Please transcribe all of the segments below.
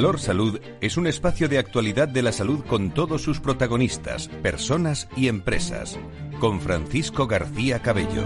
Valor Salud es un espacio de actualidad de la salud con todos sus protagonistas, personas y empresas. Con Francisco García Cabello.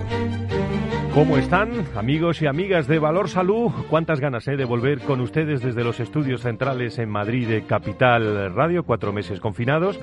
¿Cómo están, amigos y amigas de Valor Salud? Cuántas ganas eh, de volver con ustedes desde los estudios centrales en Madrid de Capital Radio, cuatro meses confinados,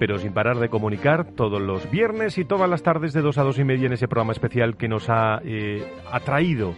pero sin parar de comunicar todos los viernes y todas las tardes de dos a dos y media en ese programa especial que nos ha eh, atraído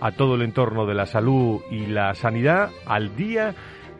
a todo el entorno de la salud y la sanidad al día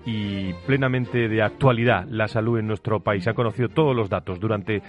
y plenamente de actualidad la salud en nuestro país. Ha conocido todos los datos durante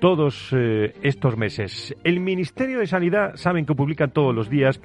todos eh, estos meses. El Ministerio de Sanidad saben que publican todos los días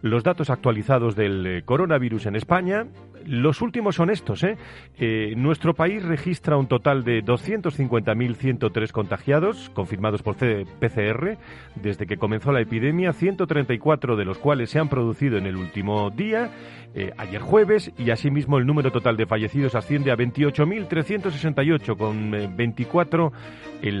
los datos actualizados del eh, coronavirus en España. Los últimos son estos. ¿eh? eh nuestro país registra un total de 250.103 contagiados confirmados por PCR desde que comenzó la epidemia, 134 de los cuales se han producido en el último día eh, ayer jueves y asimismo el número total de fallecidos asciende a 28.368 con 24 eh, en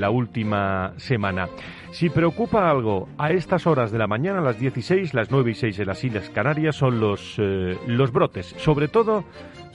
la última semana. Si preocupa algo a estas horas de la mañana, a las 16, las 9 y 6 en las Islas Canarias, son los, eh, los brotes. Sobre todo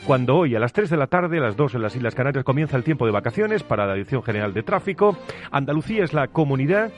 cuando hoy a las 3 de la tarde, a las 2 en las Islas Canarias, comienza el tiempo de vacaciones para la Dirección General de Tráfico. Andalucía es la comunidad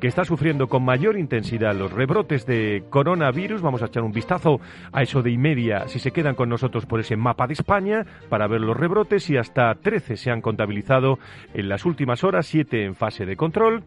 que está sufriendo con mayor intensidad los rebrotes de coronavirus. Vamos a echar un vistazo a eso de y media si se quedan con nosotros por ese mapa de España para ver los rebrotes y hasta 13 se han contabilizado en las últimas horas, 7 en fase de control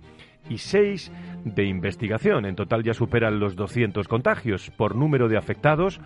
y 6 de investigación. En total ya superan los 200 contagios. Por número de afectados,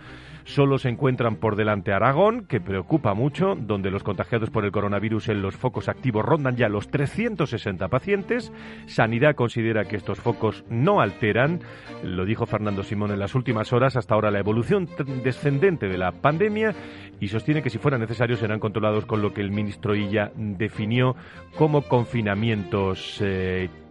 solo se encuentran por delante Aragón, que preocupa mucho, donde los contagiados por el coronavirus en los focos activos rondan ya los 360 pacientes. Sanidad considera que estos focos no alteran, lo dijo Fernando Simón en las últimas horas, hasta ahora la evolución descendente de la pandemia y sostiene que si fuera necesario serán controlados con lo que el ministro Illa definió como confinamientos eh,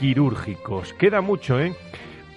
quirúrgicos. Queda mucho, ¿eh?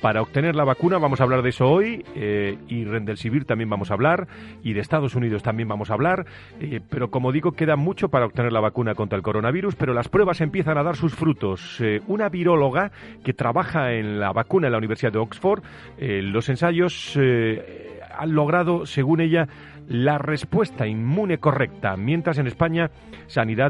Para obtener la vacuna vamos a hablar de eso hoy eh, y Rendelsivir también vamos a hablar y de Estados Unidos también vamos a hablar, eh, pero como digo queda mucho para obtener la vacuna contra el coronavirus, pero las pruebas empiezan a dar sus frutos. Eh, una viróloga que trabaja en la vacuna en la Universidad de Oxford, los ensayos han logrado, según ella, la respuesta inmune correcta, mientras en España Sanidad ha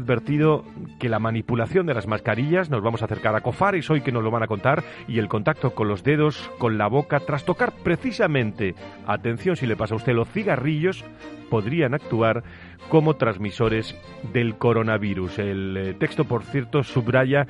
advertido que la manipulación de las mascarillas, nos vamos a acercar a Cofares hoy que nos lo van a contar, y el contacto con los dedos, con la boca, tras tocar precisamente, atención si le pasa a usted, los cigarrillos, podrían actuar como transmisores del coronavirus. El eh, texto, por cierto, subraya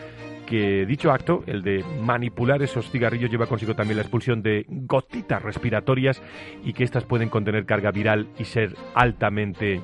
que dicho acto, el de manipular esos cigarrillos, lleva consigo también la expulsión de gotitas respiratorias y que éstas pueden contener carga viral y ser altamente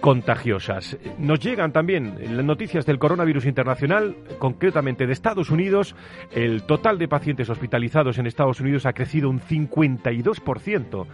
contagiosas. Nos llegan también las noticias del coronavirus internacional, concretamente de Estados Unidos. El total de pacientes hospitalizados en Estados Unidos ha crecido un 52%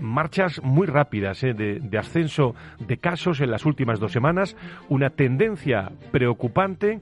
marchas muy rápidas ¿eh? de, ascenso de casos en las últimas dos semanas, una tendencia preocupante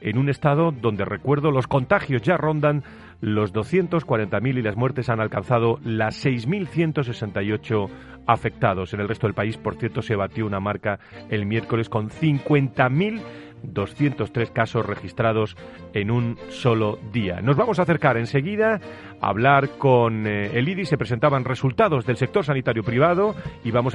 en un estado donde, recuerdo, los contagios ya rondan los 240.000 y las muertes han alcanzado las 6.168 afectados. En el resto del país, por cierto, se batió una marca el miércoles con 50.000 203 casos registrados en un solo día. Nos vamos a acercar enseguida a hablar con eh, el IDI. Se presentaban resultados del sector sanitario privado y vamos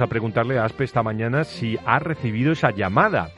a preguntarle a ASPE esta mañana si ha recibido esa llamada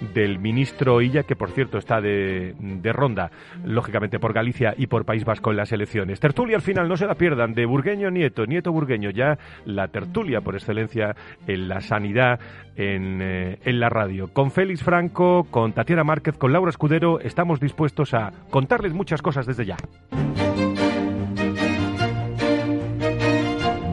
del ministro Illa, que por cierto está de, ronda, lógicamente por Galicia y por País Vasco en las elecciones. Tertulia al final, no se la pierdan, de Burgueño Nieto, Nieto Burgueño, ya la tertulia por excelencia en la sanidad en, eh, en la radio. Con Félix Franco, con Tatiana Márquez, con Laura Escudero, estamos dispuestos a contarles muchas cosas desde ya.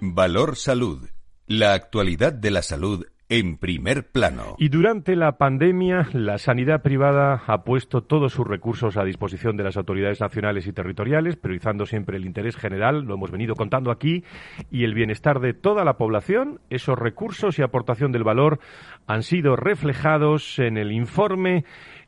Valor Salud la actualidad de la salud en primer plano. Y durante la pandemia, la sanidad privada ha puesto todos sus recursos a disposición de las autoridades nacionales y territoriales, priorizando siempre el interés general, lo hemos venido contando aquí, y el bienestar de toda la población. Esos recursos y aportación del valor han sido reflejados en el informe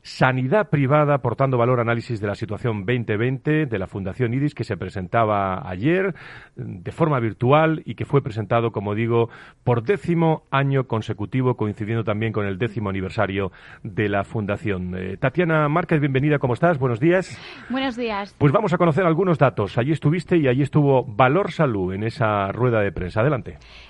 Sanidad privada aportando valor análisis de la situación 2020 de la Fundación IDIS que se presentaba ayer de forma virtual y que fue presentado, como digo, por décimo año consecutivo, coincidiendo también con el décimo aniversario de la Fundación. Eh, Tatiana Márquez, bienvenida, ¿cómo estás? Buenos días. Buenos días. Pues vamos a conocer algunos datos. Allí estuviste y allí estuvo Valor Salud en esa rueda de prensa. Adelante.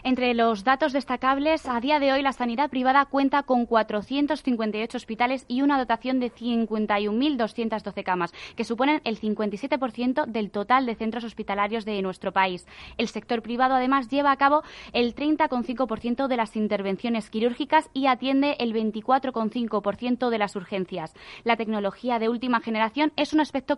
Entre los datos destacables, a día de hoy la sanidad privada cuenta con 458 hospitales y una dotación de 51.212 camas, que suponen el 57% del total de centros hospitalarios de nuestro país. El sector privado, además, lleva a cabo el 30,5% de las intervenciones quirúrgicas y atiende el 24,5% de las urgencias. La tecnología de última generación es un aspecto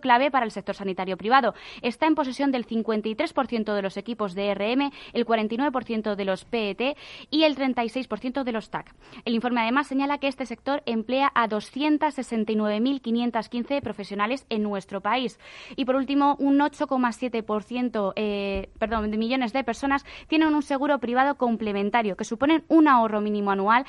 clave para el sector sanitario privado. Está en posesión del 53% de los equipos de RM, el 49% de los PET y el 36% de los TAC. El informe además señala que este sector emplea a 200 69.515 profesionales en nuestro país. Y por último, un 8,7% eh, perdón, de millones de personas tienen un seguro privado complementario, que suponen un ahorro mínimo anual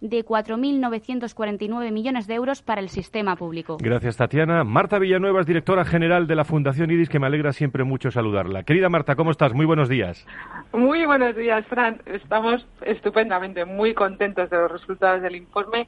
de 4.949 millones de euros para el sistema público. Gracias, Tatiana. Marta Villanueva es directora general de la Fundación IDIS, que me alegra siempre mucho saludarla. Querida Marta, ¿cómo estás? Muy buenos días. Muy buenos días, Fran. Estamos estupendamente, muy contentos de los resultados del informe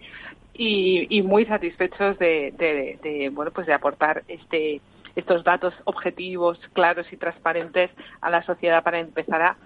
y, muy satisfechos de, bueno pues de aportar este estos datos objetivos, claros y transparentes a la sociedad para empezar a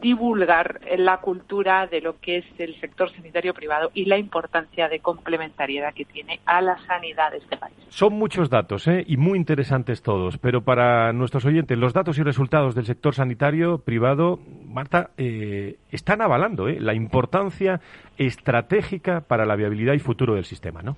divulgar la cultura de lo que es el sector sanitario privado y la importancia de complementariedad que tiene a la sanidad de este país. Son muchos datos ¿eh? y muy interesantes todos, pero para nuestros oyentes, los datos y resultados del sector sanitario privado, Marta, eh, están avalando ¿eh? la importancia estratégica para la viabilidad y futuro del sistema, ¿no?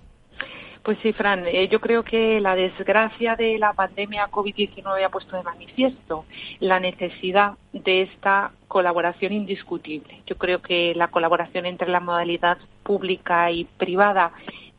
Pues sí, Fran, eh, yo creo que la desgracia de la pandemia COVID-19 ha puesto de manifiesto la necesidad de esta colaboración indiscutible. Yo creo que la colaboración entre la modalidad pública y privada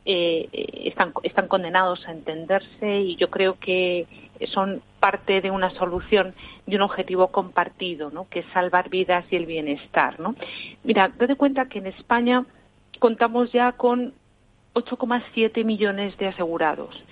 eh, están, condenados a entenderse y yo creo que son parte de una solución de un objetivo compartido, ¿no? que es salvar vidas y el bienestar. ¿no? Mira, date cuenta que en España contamos ya con 8,7 millones de asegurados.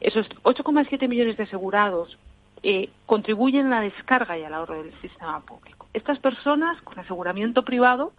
Esos 8,7 millones de asegurados eh, contribuyen a la descarga y al ahorro del sistema público. Estas personas con aseguramiento privado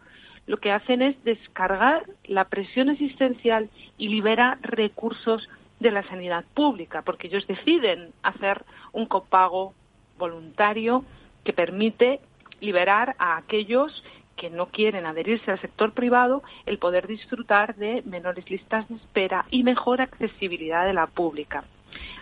lo que hacen es descargar la presión existencial y libera recursos de la sanidad pública, porque ellos deciden hacer un copago voluntario que permite liberar a aquellos que no quieren adherirse al sector privado el poder disfrutar de menores listas de espera y mejor accesibilidad de la pública.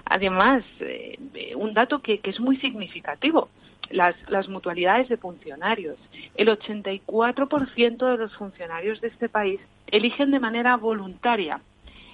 Además, eh, un dato que, es muy significativo, las, las mutualidades de funcionarios. El 84% de los funcionarios de este país eligen de manera voluntaria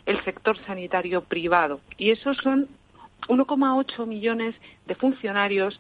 el sector sanitario privado y esos son 1,8 millones de funcionarios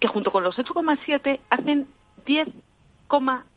que junto con los 8,7 hacen 10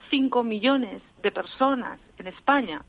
cinco millones de personas en España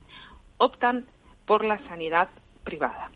optan por la sanidad privada.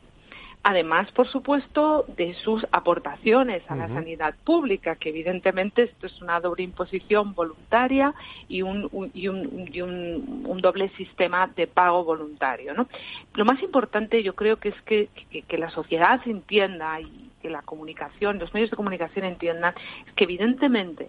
Además, por supuesto, de sus aportaciones a la sanidad pública, que evidentemente esto es una doble imposición voluntaria y un, y un, doble sistema de pago voluntario. ¿no? Lo más importante yo creo que es que, que la sociedad entienda y que la comunicación, los medios de comunicación entiendan que evidentemente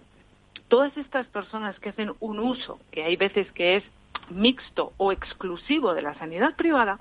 todas estas personas que hacen un uso, que hay veces que es mixto o exclusivo de la sanidad privada,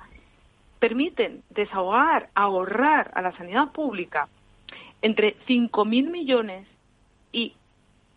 permiten desahogar, ahorrar a la sanidad pública entre 5.000 millones y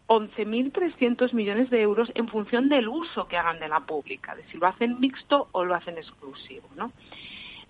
11.300 millones de euros en función del uso que hagan de la pública, de si lo hacen mixto o lo hacen exclusivo.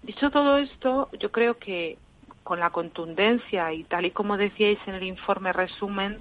Dicho todo esto, yo creo que con la contundencia y tal y como decíais en el informe resumen,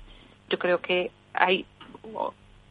yo creo que hay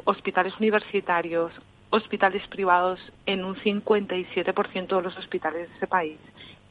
hospitales universitarios, hospitales privados en un 57% de los hospitales de ese país,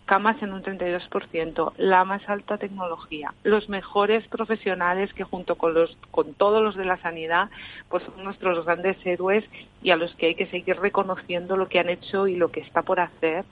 camas en un 32%, la más alta tecnología, los mejores profesionales que junto con los con todos los de la sanidad, pues son nuestros grandes héroes y a los que hay que seguir reconociendo lo que han hecho y lo que está por hacer.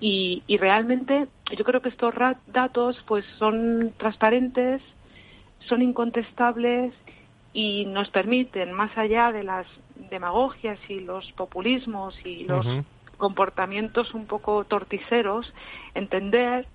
Y, y realmente yo creo que estos datos pues son transparentes, son incontestables y nos permiten, más allá de las demagogias y los populismos y los comportamientos un poco torticeros, entender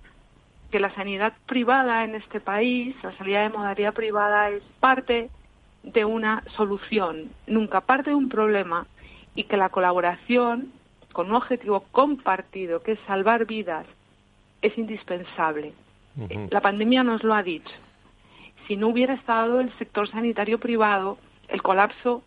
que la sanidad privada en este país, la sanidad de modalidad privada, es parte de una solución, nunca parte de un problema, y que la colaboración con un objetivo compartido, que es salvar vidas, es indispensable. La pandemia nos lo ha dicho. Si no hubiera estado el sector sanitario privado, el colapso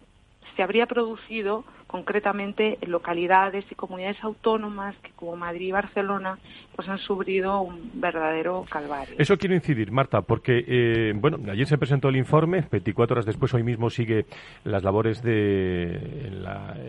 se habría producido concretamente en localidades y comunidades autónomas que como Madrid y Barcelona pues han sufrido un verdadero calvario. Eso quiero incidir, Marta, porque eh, bueno, ayer se presentó el informe, 24 horas después hoy mismo sigue las labores de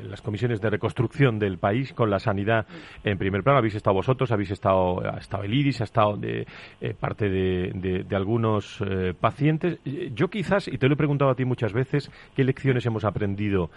las comisiones de reconstrucción del país con la sanidad en primer plano. Habéis estado vosotros, habéis estado, ha estado el IRIS, ha estado de, eh, parte de, algunos eh, pacientes. Yo quizás, y te lo he preguntado a ti muchas veces, ¿qué lecciones hemos aprendido?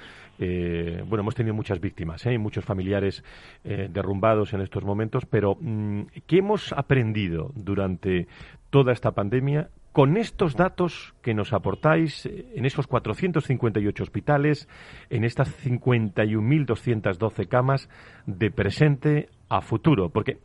Bueno, hemos tenido muchas víctimas ¿eh? muchos familiares eh, derrumbados en estos momentos, pero mm, ¿qué hemos aprendido durante toda esta pandemia con estos datos que nos aportáis eh, en esos 458 hospitales, en estas 51.212 camas de presente a futuro, porque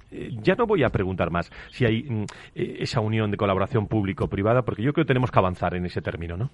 ya no voy a preguntar más si hay mm, esa unión de colaboración público-privada, porque yo creo que tenemos que avanzar en ese término, ¿no?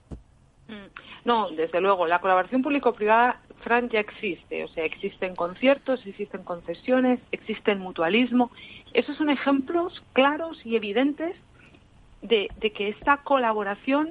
No, desde luego, la colaboración público-privada, Fran, ya existe. O sea, existen conciertos, existen concesiones, existe mutualismo. Esos son ejemplos claros y evidentes de, que esta colaboración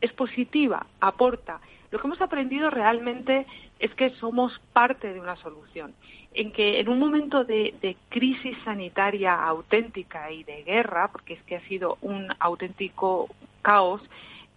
es positiva, aporta. Lo que hemos aprendido realmente es que somos parte de una solución, en que en un momento de, de, crisis sanitaria auténtica y de guerra, porque es que ha sido un auténtico caos,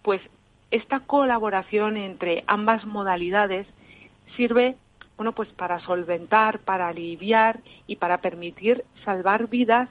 pues esta colaboración entre ambas modalidades sirve bueno, pues para solventar, para aliviar y para permitir salvar vidas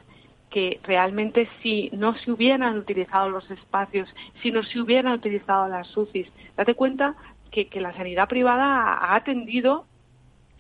que realmente si no se hubieran utilizado los espacios, si no se hubieran utilizado las UCIs, date cuenta que, la sanidad privada ha atendido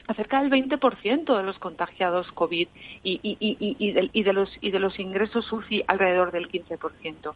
a cerca del 20% de los contagiados COVID y, de, los, y de los ingresos UCI alrededor del 15%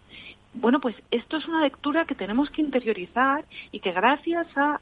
bueno, pues esto es una lectura que tenemos que interiorizar y que gracias a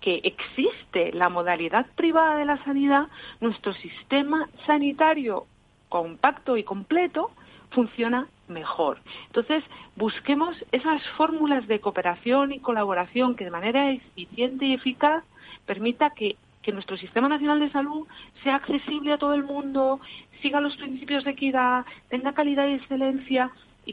que existe la modalidad privada de la sanidad, nuestro sistema sanitario compacto y completo funciona mejor. Entonces, busquemos esas fórmulas de cooperación y colaboración que de manera eficiente y eficaz permita que, que nuestro Sistema Nacional de Salud sea accesible a todo el mundo, siga los principios de equidad, tenga calidad y excelencia y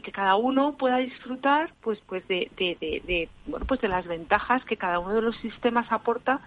que cada uno pueda disfrutar pues pues de, de, bueno pues de las ventajas que cada uno de los sistemas aporta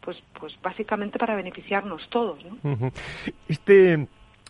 pues pues básicamente para beneficiarnos todos ¿no? este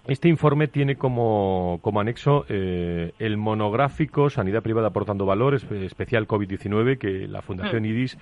este informe tiene como, como anexo eh, el monográfico Sanidad Privada aportando valores, especial COVID-19, que la Fundación mm. IDIS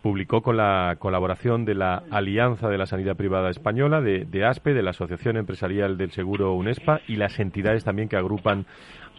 publicó con la colaboración de la Alianza de la Sanidad Privada Española, de, de, ASPE, de la Asociación Empresarial del Seguro UNESPA y las entidades también que agrupan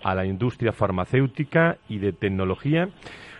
a la industria farmacéutica y de tecnología.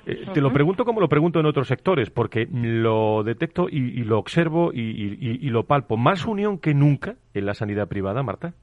Eh, te lo pregunto como lo pregunto en otros sectores, porque lo detecto y, lo observo y, lo palpo. ¿Más unión que nunca en la sanidad privada, Marta?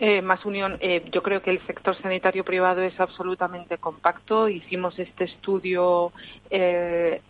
Eh, más unión. Eh, yo creo que el sector sanitario privado es absolutamente compacto. Hicimos este estudio de,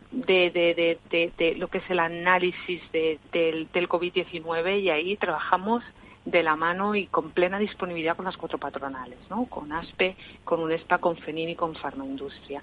lo que es el análisis del, del COVID-19 y ahí trabajamos de la mano y con plena disponibilidad con las cuatro patronales, ¿no? con ASPE, con UNESPA, con FENIN y con Farmaindustria,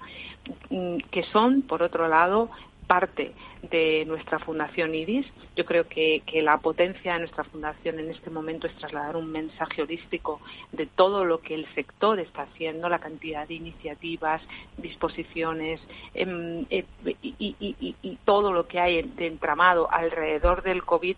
mm, que son, por otro lado, parte de nuestra fundación IDIS. Yo creo que, que, la potencia de nuestra fundación en este momento es trasladar un mensaje holístico de todo lo que el sector está haciendo, la cantidad de iniciativas, disposiciones em, eh, y, y, todo lo que hay de entramado alrededor del COVID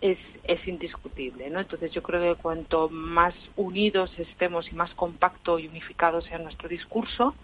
es, es indiscutible, ¿no? Entonces yo creo que cuanto más unidos estemos y más compacto y unificado sea nuestro discurso,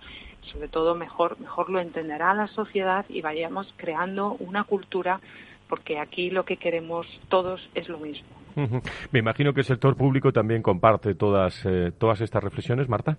sobre todo mejor, mejor lo entenderá la sociedad y vayamos creando una cultura porque aquí lo que queremos todos es lo mismo. Me imagino que el sector público también comparte todas, eh, todas estas reflexiones, Marta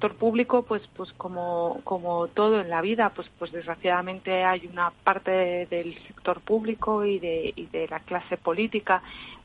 sector público, pues, pues como, como todo en la vida, pues, pues desgraciadamente hay una parte del sector público y de, y de la clase política,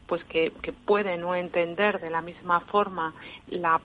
pues que, que puede no entender de la misma forma la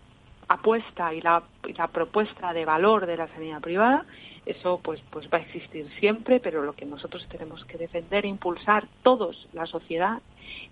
apuesta y la, propuesta de valor de la sanidad privada eso pues pues va a existir siempre pero lo que nosotros tenemos que defender e impulsar todos la sociedad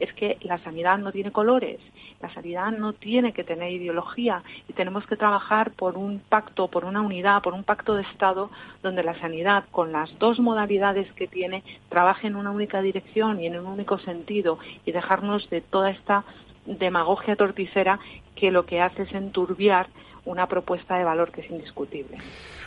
es que la sanidad no tiene colores la sanidad no tiene que tener ideología y tenemos que trabajar por un pacto por una unidad por un pacto de estado donde la sanidad con las dos modalidades que tiene trabaje en una única dirección y en un único sentido y dejarnos de toda esta demagogia torticera que lo que hace es enturbiar una propuesta de valor que es indiscutible.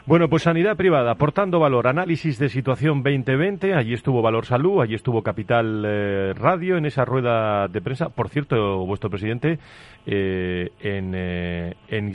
Bueno, pues sanidad privada, aportando valor, análisis de situación 2020, allí estuvo Valor Salud, allí estuvo Capital eh, Radio en esa rueda de prensa. Por cierto, vuestro presidente eh, en, eh, en,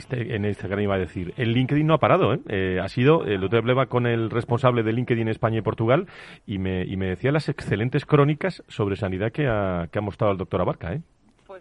Instagram iba a decir, el LinkedIn no ha parado, ¿eh? ha sido, el otro hablaba con el responsable de LinkedIn España y Portugal y me, y me decía las excelentes crónicas sobre sanidad que ha, que ha mostrado el doctor Abarca, ¿eh?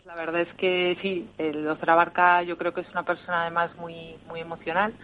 La verdad es que sí, el doctor Abarca yo creo que es una persona además muy, muy emocional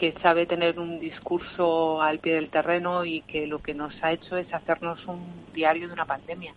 que sabe tener un discurso al pie del terreno y que lo que nos ha hecho es hacernos un diario de una pandemia.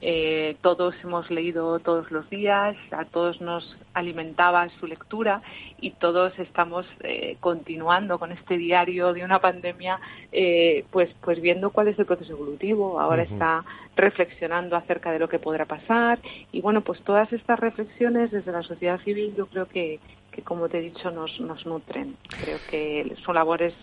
eh, todos hemos leído todos los días, a todos nos alimentaba su lectura y todos estamos eh, continuando con este diario de una pandemia, eh, pues, pues viendo cuál es el proceso evolutivo. Ahora está reflexionando acerca de lo que podrá pasar y bueno, pues todas estas reflexiones desde la sociedad civil yo creo que, que como te he dicho nos, nos nutren. Creo que su labor es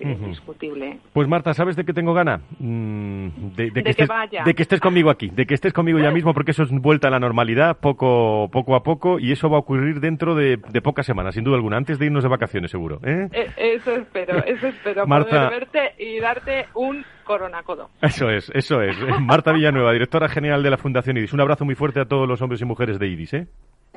indiscutible. Pues Marta, ¿sabes de qué tengo gana? Mm, de, que, estés, de que estés conmigo aquí, de que estés conmigo ya mismo porque eso es vuelta a la normalidad poco, poco a poco y eso va a ocurrir dentro de, pocas semanas, sin duda alguna, antes de irnos de vacaciones seguro. ¿eh? Eh, eso espero, eso espero, Marta... poder verte y darte un coronacodo. Eso es, eso es. Marta Villanueva, directora general de la Fundación IDIS. Un abrazo muy fuerte a todos los hombres y mujeres de IDIS. ¿eh?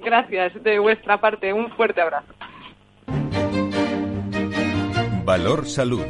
Gracias de vuestra parte. Un fuerte abrazo. Valor Salud.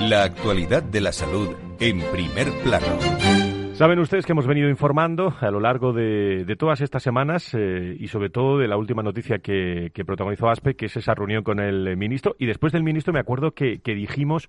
La actualidad de la salud en primer plano. Saben ustedes que hemos venido informando a lo largo de, todas estas semanas eh, y sobre todo de la última noticia que, protagonizó ASPE, que es esa reunión con el ministro. Y después del ministro me acuerdo que, dijimos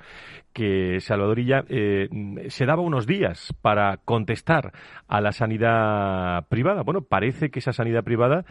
que Salvadorilla eh, se daba unos días para contestar a la sanidad privada. Bueno, parece que esa sanidad privada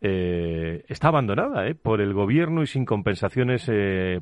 eh, está abandonada por el gobierno y sin compensaciones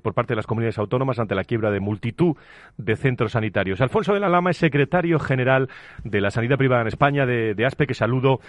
por parte de las comunidades autónomas ante la quiebra de multitud de centros sanitarios. Alfonso de la Lama es secretario general de la sanidad privada en España, de, ASPE, que saludo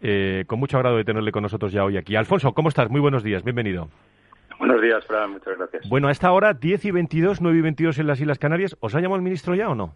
eh, con mucho agrado de tenerle con nosotros ya hoy aquí. Alfonso, ¿cómo estás? Muy buenos días, bienvenido. Buenos días, Fran, muchas gracias. Bueno, a esta hora, 10 y 22, 9 y 22 en las Islas Canarias, ¿os ha llamado el ministro ya o no?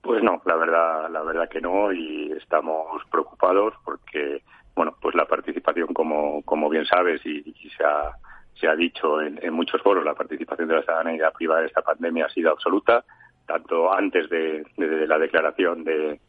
Pues no, la verdad, la verdad que no, y estamos preocupados porque, bueno, pues la participación, como, como bien sabes, y, se ha se ha dicho en, en, muchos foros, la participación de la sanidad privada en esta pandemia ha sido absoluta tanto antes de, la declaración de,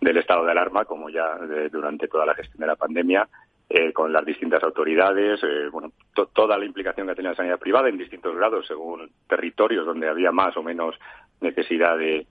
del estado de alarma como ya durante toda la gestión de la pandemia, eh, con las distintas autoridades, eh, bueno, toda la implicación que tenía la sanidad privada en distintos grados según territorios donde había más o menos necesidad de,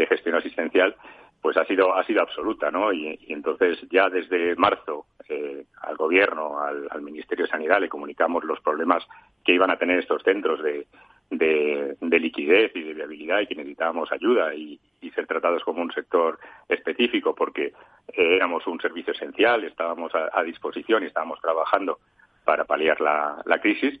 gestión asistencial, pues ha sido ha sido absoluta, ¿no? Y, entonces ya desde marzo eh, al gobierno, al, Ministerio de Sanidad le comunicamos los problemas que iban a tener estos centros de, de, liquidez y de viabilidad y que necesitábamos ayuda y, ser tratados como un sector específico porque éramos un servicio esencial, estábamos a, disposición y estábamos trabajando para paliar la, la crisis,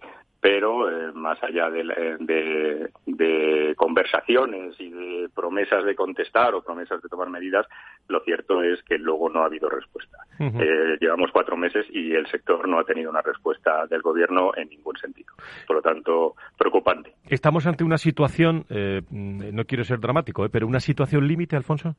pero eh, más allá de, de, conversaciones y de promesas de contestar o promesas de tomar medidas, lo cierto es que luego no ha habido respuesta. Eh, llevamos cuatro meses y el sector no ha tenido una respuesta del gobierno en ningún sentido. Por lo tanto, preocupante. Estamos ante una situación, eh, no quiero ser dramático, pero una situación límite, Alfonso.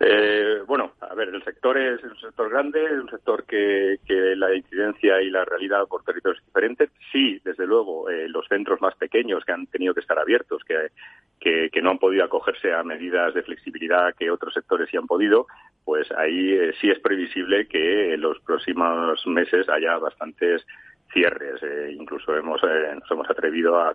Eh, bueno, a ver, el sector es, un sector grande, es un sector que, la incidencia y la realidad por territorios es diferente. Sí, desde luego, eh, los centros más pequeños que han tenido que estar abiertos, que, que, no han podido acogerse a medidas de flexibilidad que otros sectores sí han podido, pues ahí eh, sí es previsible que en los próximos meses haya bastantes cierres. incluso hemos, nos hemos atrevido a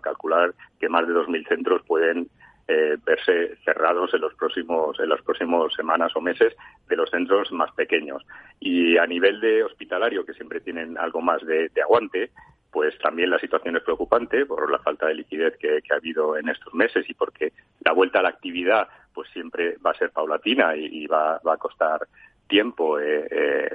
calcular que más de 2.000 centros pueden eh, verse cerrados en los próximos en las próximas semanas o meses de los centros más pequeños. Y a nivel de hospitalario que siempre tienen algo más de, aguante pues también la situación es preocupante por la falta de liquidez que, ha habido en estos meses y porque la vuelta a la actividad pues siempre va a ser paulatina y, va, va, a costar tiempo eh, eh,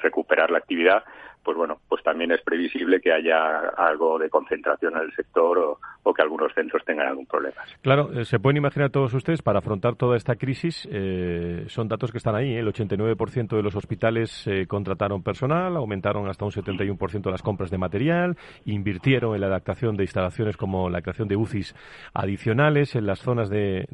recuperar la actividad pues bueno, pues también es previsible que haya algo de concentración en el sector o, que algunos centros tengan algún problema. Claro, eh, se pueden imaginar todos ustedes para afrontar toda esta crisis, eh, son datos que están ahí, ¿eh? el 89% de los hospitales contrataron personal, aumentaron hasta un 71% las compras de material, invirtieron en la adaptación de instalaciones como la creación de UCIs adicionales en las zonas de,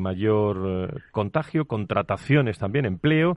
mayor contagio, contrataciones también, empleo.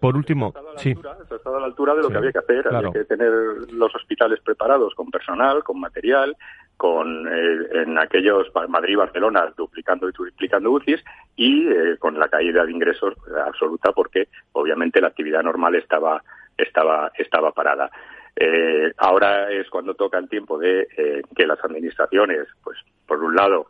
por último, sí. ha a la altura de lo que había que hacer tener los hospitales preparados con personal, con material, con eh, en aquellos Madrid Barcelona duplicando y triplicando UCIs y eh, con la caída de ingresos absoluta porque obviamente la actividad normal estaba estaba estaba parada. Eh, ahora es cuando toca el tiempo de que las administraciones, pues por un lado,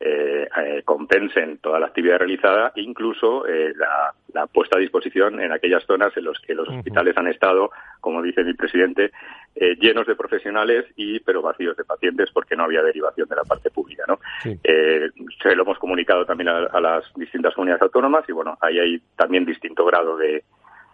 eh, eh, compensen toda la actividad realizada, incluso eh, la, puesta a disposición en aquellas zonas en las que los hospitales han estado, como dice mi presidente, eh, llenos de profesionales y pero vacíos de pacientes porque no había derivación de la parte pública. ¿no? se lo hemos comunicado también a, las distintas comunidades autónomas y bueno, ahí hay también distinto grado de,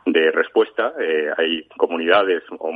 de respuesta. hay comunidades o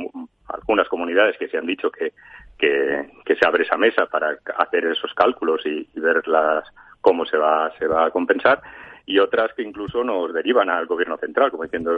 algunas comunidades que se han dicho que que, se abre esa mesa para hacer esos cálculos y, ver las, cómo se va, se va a compensar y otras que incluso nos derivan al gobierno central, como diciendo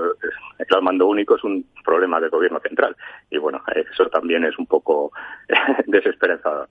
el mando único es un problema del gobierno central. Y bueno, eso también es un poco desesperanzador.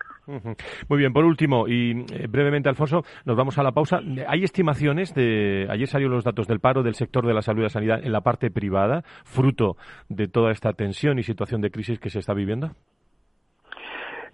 Muy bien, por último, y eh, brevemente, Alfonso, nos vamos a la pausa. ¿Hay estimaciones de. Ayer salieron los datos del paro del sector de la salud y la sanidad en la parte privada, fruto de toda esta tensión y situación de crisis que se está viviendo?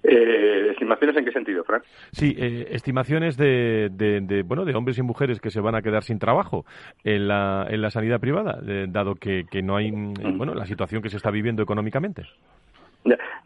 Eh, ¿Estimaciones en qué sentido, Frank? Sí, eh, estimaciones de, de, bueno, de hombres y mujeres que se van a quedar sin trabajo en la, en la sanidad privada, eh, dado que, que no hay, mm. bueno, la situación que se está viviendo económicamente.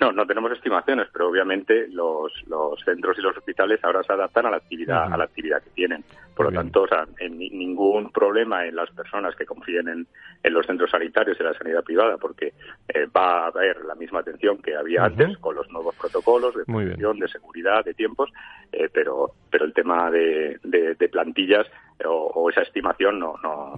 No, no tenemos estimaciones, pero obviamente los, los centros y los hospitales ahora se adaptan a la actividad a la actividad que tienen. Por lo tanto, o sea, en ningún problema en las personas que confíen en, en los centros sanitarios y la sanidad privada, porque eh, va a haber la misma atención que había antes con los nuevos protocolos de prevención, de seguridad, de tiempos, eh, pero pero el tema de, de, plantillas o, esa estimación no no,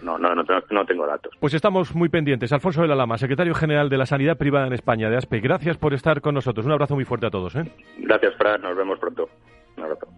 no, no, no, tengo datos. Pues estamos muy pendientes. Alfonso de la Lama, secretario general de la Sanidad Privada en España, de ASPE. Gracias por estar con nosotros. Un abrazo muy fuerte a todos. ¿eh? Gracias, Fran. Nos vemos pronto. Un abrazo.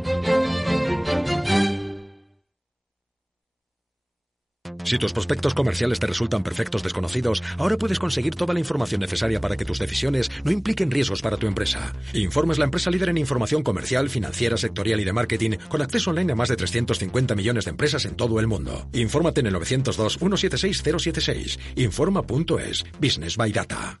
Si tus prospectos comerciales te resultan perfectos desconocidos, ahora puedes conseguir toda la información necesaria para que tus decisiones no impliquen riesgos para tu empresa. Informe es la empresa líder en información comercial, financiera, sectorial y de marketing, con acceso online a más de 350 millones de empresas en todo el mundo. Infórmate en el 902-176-076. Informa.es. Business by Data.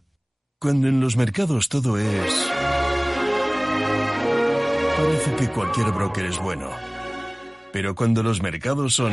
Cuando en los mercados todo es... Parece que cualquier broker es bueno. Pero cuando los mercados son...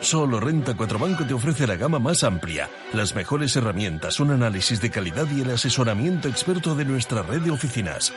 Solo Renta 4 Banco te ofrece la gama más amplia, las mejores herramientas, un análisis de calidad y el asesoramiento experto de nuestra red de oficinas.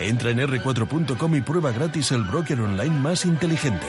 Entra en r4.com y prueba gratis el broker online más inteligente.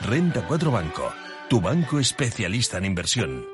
Renta 4 Banco, tu banco especialista en inversión.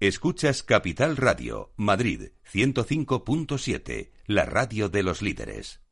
Escuchas Capital Radio, Madrid 105.7, la radio de los líderes.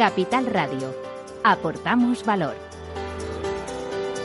Capital Radio. Aportamos valor.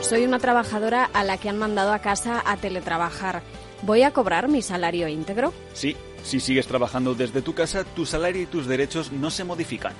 Soy una trabajadora a la que han mandado a casa a teletrabajar. ¿Voy a cobrar mi salario íntegro? Sí, si sigues trabajando desde tu casa, tu salario y tus derechos no se modifican.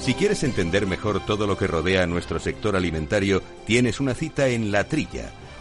Si quieres entender mejor todo lo que rodea a nuestro sector alimentario, tienes una cita en La Trilla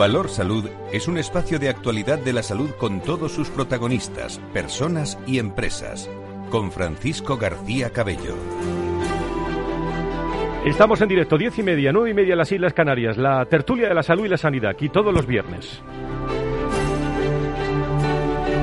Valor Salud es un espacio de actualidad de la salud con todos sus protagonistas, personas y empresas. Con Francisco García Cabello. Estamos en directo, diez y media, nueve y media en las Islas Canarias, la tertulia de la salud y la sanidad, aquí todos los viernes.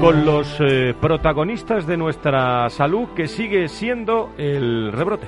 Con los eh, protagonistas de nuestra salud, que sigue siendo el rebrote.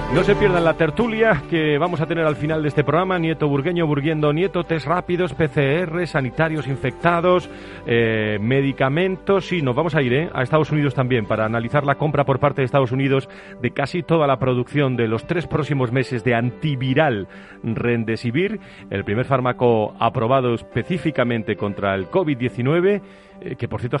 No se pierdan la tertulia que vamos a tener al final de este programa. Nieto Burgueño Burguendo Nieto, test rápidos, PCR, sanitarios infectados, eh, medicamentos. Y nos vamos a ir eh, a Estados Unidos también para analizar la compra por parte de Estados Unidos de casi toda la producción de los tres próximos meses de antiviral Rendesivir, el primer fármaco aprobado específicamente contra el COVID-19 eh, que por cierto ha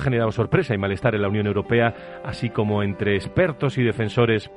generado sorpresa y malestar en la Unión Europea, así como entre expertos y defensores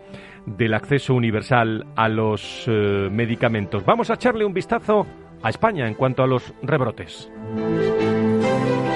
del acceso universal a los eh, medicamentos. Vamos a echarle un vistazo a España en cuanto a los rebrotes.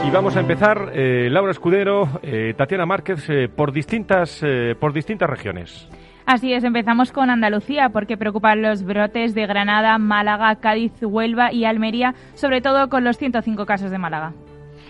Y vamos a empezar, eh, Laura Escudero, Tatiana Márquez, por, distintas, por distintas regiones. Así es, empezamos con Andalucía porque preocupan los brotes de Granada, Málaga, Cádiz, Huelva y Almería, sobre todo con los 105 casos de Málaga.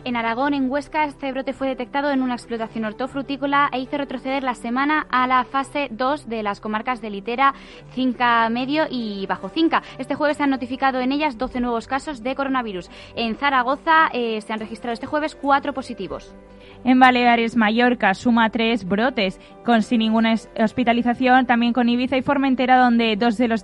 En Aragón, en Huesca, este brote fue detectado en una explotación hortofrutícola e hizo retroceder la semana a la fase 2 de las comarcas de Litera, Cinca Medio y Bajo Cinca. Este jueves se han notificado en ellas 12 nuevos casos de coronavirus. En Zaragoza eh, se han registrado este jueves cuatro positivos. En Baleares, Mallorca, suma tres brotes, con sin ninguna hospitalización, también con Ibiza y Formentera, donde dos de los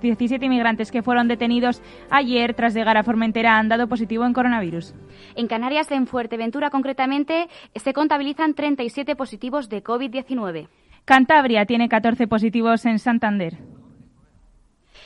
17 inmigrantes que fueron detenidos ayer tras llegar a Formentera han dado positivo en coronavirus. En Canarias, en Fuerteventura concretamente, se contabilizan 37 positivos de COVID-19. Cantabria tiene 14 positivos en Santander.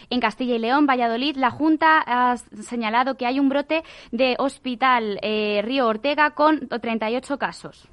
En Castilla y León, Valladolid, la Junta ha señalado que hay un brote de Hospital eh, Río Ortega con 38 casos.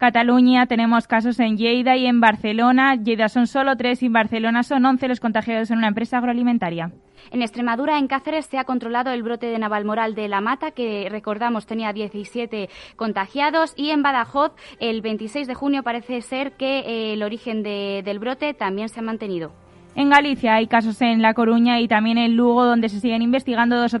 Cataluña tenemos casos en Lleida y en Barcelona. Lleida son solo tres y en Barcelona son 11 los contagiados en una empresa agroalimentaria. En Extremadura, en Cáceres, se ha controlado el brote de Navalmoral de la Mata, que recordamos tenía 17 contagiados. Y en Badajoz, el 26 de junio, parece ser que eh, el origen del brote también se ha mantenido. En Galicia hay casos en La Coruña y también en Lugo, donde se siguen investigando dos o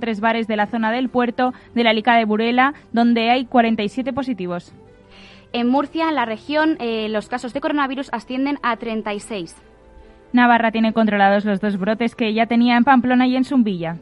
tres bares de la zona del puerto de la Lica de Burela, donde hay 47 positivos. En Murcia, en la región, eh, los casos de coronavirus ascienden a 36. Navarra tiene controlados los dos brotes que ya tenía en Pamplona y en Zumbilla.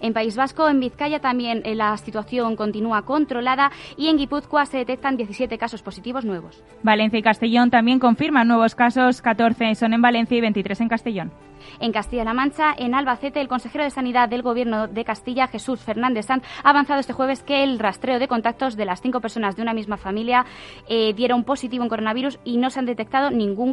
En País Vasco, en Vizcaya también eh, la situación continúa controlada y en Guipúzcoa se detectan 17 casos positivos nuevos. Valencia y Castellón también confirman nuevos casos, 14 son en Valencia y 23 en Castellón. En Castilla-La Mancha, en Albacete, el consejero de Sanidad del Gobierno de Castilla, Jesús Fernández Sanz, ha avanzado este jueves que el rastreo de contactos de las cinco personas de una misma familia eh, dieron positivo en coronavirus y no se han detectado ningún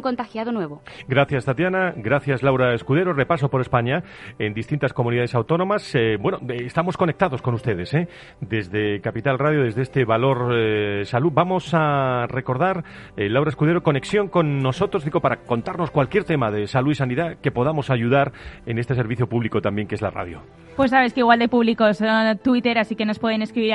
contagiado nuevo. Gracias, Tatiana. Gracias, Laura Escudero. Repaso por España en distintas comunidades autónomas. Eh, bueno, estamos conectados con ustedes ¿eh? desde Capital Radio, desde este Valor eh, Salud. Vamos a recordar, Laura Escudero, conexión con nosotros, digo, para contarnos cualquier tema de salud y sanidad que podamos ayudar en este servicio público también que es la radio. Pues sabes que igual de públicos son Twitter, así que nos pueden escribir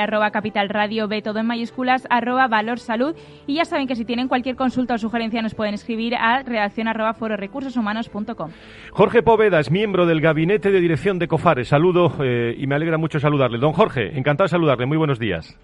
arroba capital radio, ve todo en mayúsculas, arroba valor salud. Y ya saben que si tienen cualquier consulta o sugerencia nos pueden escribir a redacción arroba fororecursoshumanos.com. Jorge Poveda es miembro del gabinete de dirección de COFARE. Saludo eh, y me alegra mucho saludarle. Don Jorge, encantado de saludarle. Muy buenos días.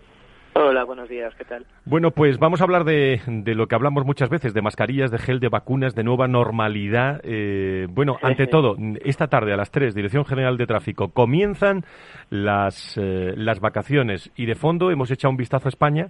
Hola, buenos días, ¿qué tal? Bueno, pues vamos a hablar de, de, lo que hablamos muchas veces, de mascarillas, de gel, de vacunas, de nueva normalidad. Eh, bueno, ante todo, esta tarde a las 3, Dirección General de Tráfico, comienzan las, eh, las vacaciones y de fondo hemos echado un vistazo a España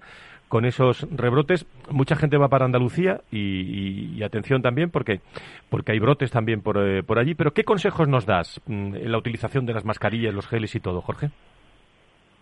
con esos rebrotes. Mucha gente va para Andalucía y, atención también porque, porque hay brotes también por, eh, por allí. Pero ¿qué consejos nos das mm, en la utilización de las mascarillas, los geles y todo, Jorge?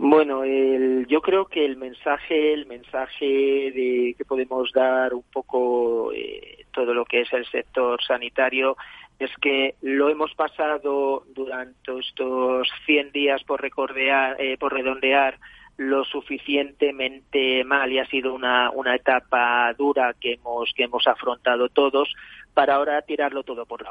Bueno, yo creo que el mensaje, el mensaje de que podemos dar un poco eh, todo lo que es el sector sanitario es que lo hemos pasado durante estos 100 días por, recordear, eh, por redondear lo suficientemente mal y ha sido una, una etapa dura que hemos, que hemos afrontado todos para ahora tirarlo todo por la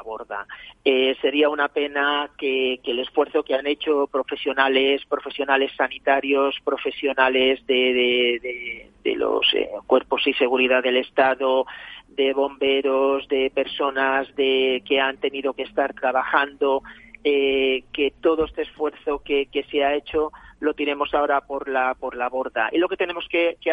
borda. Eh, sería una pena que, el esfuerzo que han hecho profesionales, profesionales sanitarios, profesionales de, de, los eh, cuerpos y seguridad del Estado, de bomberos, de personas de, que han tenido que estar trabajando, eh, que todo este esfuerzo que, que se ha hecho lo tiremos ahora por la por la borda. Y lo que tenemos que, que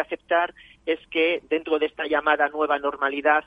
aceptar es que dentro de esta llamada nueva normalidad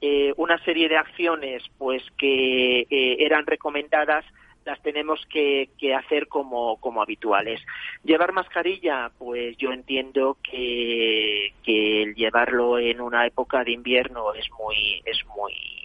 eh, una serie de acciones pues que eh, eran recomendadas las tenemos que, que hacer como, como, habituales. Llevar mascarilla, pues yo entiendo que, que el llevarlo en una época de invierno es muy, es muy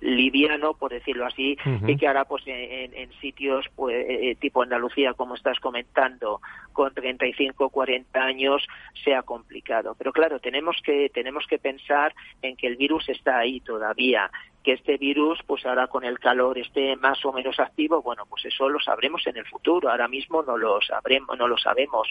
liviano, por decirlo así, y que ahora pues en, en sitios pues eh, tipo Andalucía, como estás comentando, con 35, 40 años, sea complicado. Pero claro, tenemos que tenemos que pensar en que el virus está ahí todavía que este virus, pues ahora con el calor esté más o menos activo, bueno, pues eso lo sabremos en el futuro. Ahora mismo no lo sabremos, no lo sabemos.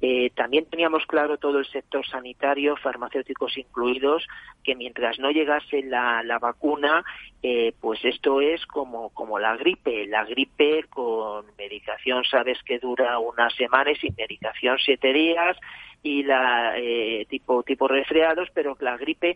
Eh, también teníamos claro todo el sector sanitario, farmacéuticos incluidos, que mientras no llegase la, la vacuna, eh, pues esto es como, como la gripe. La gripe con medicación sabes que dura unas semanas y sin medicación siete días y la eh, tipo tipo resfriados, pero la gripe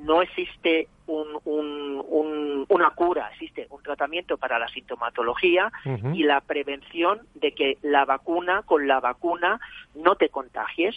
no existe un, un, una cura, existe un tratamiento para la sintomatología y la prevención de que la vacuna con la vacuna no te contagies.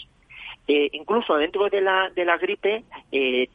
Eh, incluso dentro de la de la gripe eh,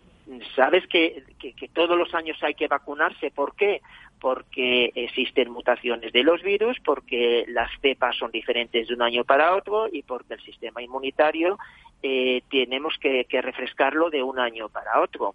sabes que, que, que, todos los años hay que vacunarse. ¿Por qué? Porque existen mutaciones de los virus, porque las cepas son diferentes de un año para otro y porque el sistema inmunitario eh, tenemos que, refrescarlo de un año para otro.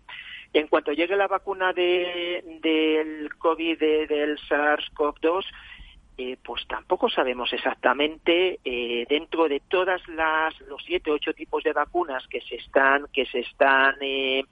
En cuanto llegue la vacuna de, del COVID, del SARS-CoV-2, eh, pues tampoco sabemos exactamente eh, dentro de todas las los siete ocho tipos de vacunas que se están que se están eh,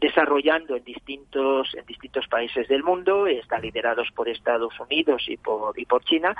desarrollando en distintos en distintos países del mundo están liderados por Estados Unidos y por y por China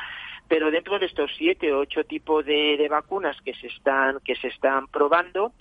pero dentro de estos siete ocho tipos de, de, vacunas que se están que se están probando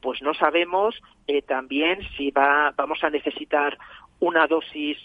pues no sabemos también si va vamos a necesitar una dosis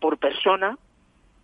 por persona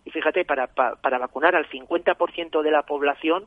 y fíjate, para, para, vacunar al 50% de la población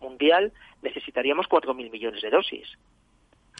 mundial necesitaríamos 4.000 millones de dosis.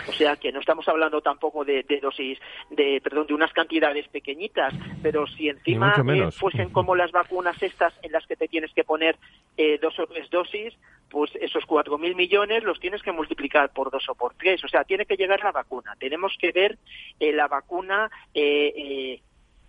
O sea que no estamos hablando tampoco de, dosis, de perdón, de unas cantidades pequeñitas, pero si encima eh, fuesen como las vacunas estas en las que te tienes que poner eh, dos o tres dosis, pues esos 4.000 millones los tienes que multiplicar por dos o por tres. O sea, tiene que llegar la vacuna. Tenemos que ver eh, la vacuna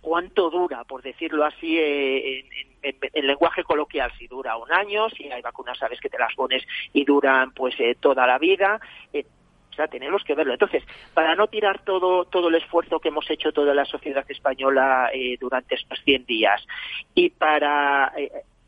cuánto dura, por decirlo así, eh, en, lenguaje coloquial, si dura un año, si hay vacunas, sabes que te las pones y duran pues eh, toda la vida. Eh, o sea, tenemos que verlo. Entonces, para no tirar todo, todo el esfuerzo que hemos hecho toda la sociedad española durante estos 100 días y para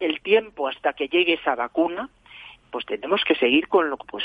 el tiempo hasta que llegue esa vacuna, pues tenemos que seguir con, pues,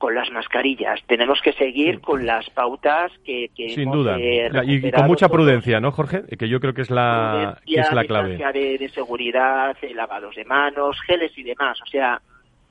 con las mascarillas. Tenemos que seguir con las pautas que, sin duda eh, y con mucha prudencia, ¿no, Jorge? Que yo creo que es la que es la clave. De, de seguridad, lavados de manos, geles y demás. O sea,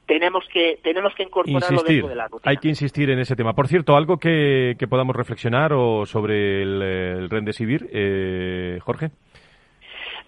tenemos que tenemos que incorporarlo dentro de la rutina. Hay que insistir en ese tema. Por cierto, algo que, que podamos reflexionar o sobre el, el Rendesivir, eh, Jorge.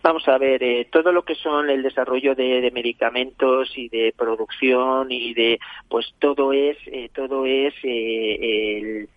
Vamos a ver, eh, todo lo que son el desarrollo de, medicamentos y de producción y de, pues todo es, eh, todo es eh,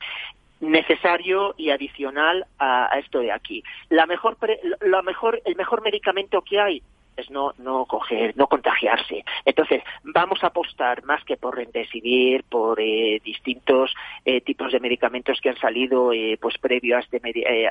necesario y adicional a, a, esto de aquí. La mejor, la mejor, el mejor medicamento que hay es no, no coger, no contagiarse. Entonces, vamos a apostar más que por Remdesivir, por eh, distintos eh, tipos de medicamentos que han salido eh, pues previo a este,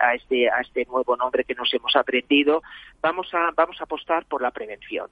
a este a este nuevo nombre que nos hemos aprendido, vamos a vamos a apostar por la prevención.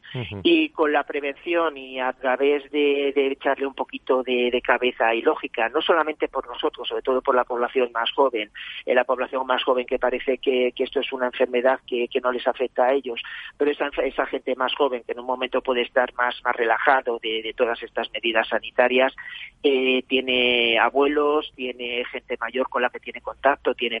Y con la prevención y a través de, echarle un poquito de, cabeza y lógica, no solamente por nosotros, sobre todo por la población más joven, la población más joven que parece que, esto es una enfermedad que, no les afecta a ellos, pero esa, esa gente más joven que en un momento puede estar más, más relajado de, todas estas medidas sanitarias, eh, tiene abuelos, tiene gente mayor con la que tiene contacto, tiene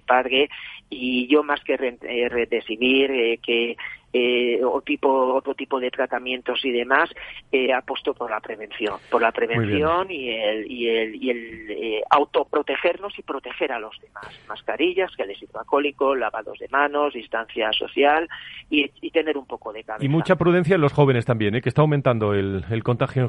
padre, y yo más que eh, redesignir eh, que eh, o tipo, otro tipo de tratamientos y demás, eh, apuesto por la prevención, por la prevención y el, y el, y el eh, autoprotegernos y proteger a los demás. Mascarillas, geles hidroalcohólicos, lavados de manos, distancia social y, tener un poco de cabeza. Y mucha prudencia en los jóvenes también, ¿eh? que está aumentando el, el contagio en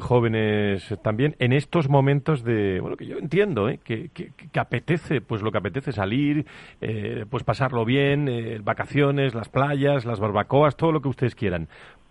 jóvenes también en estos momentos de, bueno, que yo entiendo, ¿eh? que, que, que apetece, pues lo que apetece salir, eh, pues pasarlo bien, eh, vacaciones, las playas, las barbacoas, todo lo que ustedes quieran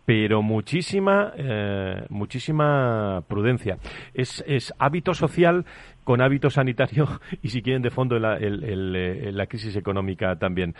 pero muchísima, eh, muchísima prudencia. Es, es, hábito social con hábito sanitario y, si quieren, de fondo la, el, la crisis económica también.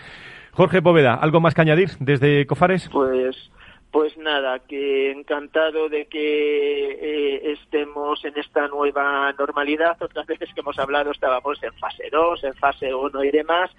Jorge Poveda, ¿algo más que añadir desde Cofares? Pues. Pues nada, que encantado de que eh, estemos en esta nueva normalidad. Otras veces que hemos hablado estábamos en fase 2, en fase 1 y demás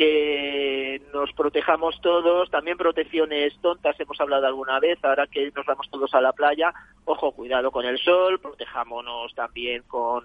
que nos protejamos todos, también protecciones tontas hemos hablado alguna vez, ahora que nos vamos todos a la playa, ojo, cuidado con el sol, protejámonos también con,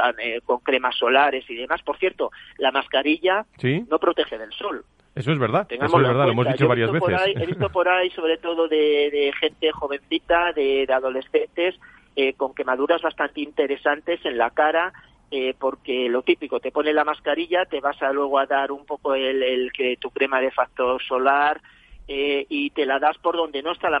eh, con cremas solares y demás. Por cierto, la mascarilla no protege del sol. Eso es verdad, eso es verdad, lo hemos dicho varias veces. he visto por ahí, sobre todo de, gente jovencita, de, adolescentes, eh, con quemaduras bastante interesantes en la cara, eh, porque lo típico, te pone la mascarilla, te vas a luego a dar un poco el, el que tu crema de factor solar eh, y te la das por donde no está la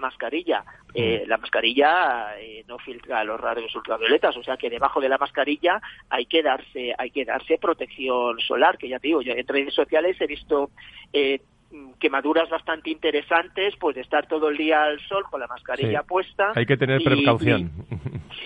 mascarilla. Eh, mm. la mascarilla eh, no filtra los radios ultravioletas, o sea que debajo de la mascarilla hay que darse, hay que darse protección solar, que ya te digo, yo en redes sociales he visto eh, quemaduras bastante interesantes, pues de estar todo el día al sol con la mascarilla puesta. Hay que tener precaución.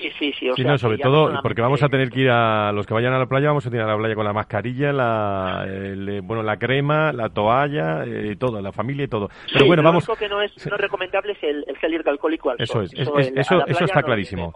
Sí, sí, sí. no, sobre todo porque vamos a tener que ir a los que vayan a la playa, vamos a tener a la playa con la mascarilla, la, eh, bueno, la crema, la toalla, eh, todo, la familia y todo. Pero bueno, vamos. Lo que no es, no recomendable es el, gel hidroalcohólico al Eso es, eso, eso, está clarísimo.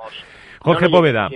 Jorge Poveda,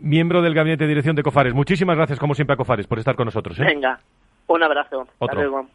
miembro del Gabinete de Dirección de Cofares. Muchísimas gracias, como siempre, a Cofares por estar con nosotros. ¿eh? Venga, un abrazo. Otro.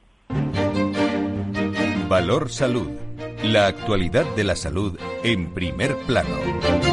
Valor Salud. La actualidad de la salud en primer plano.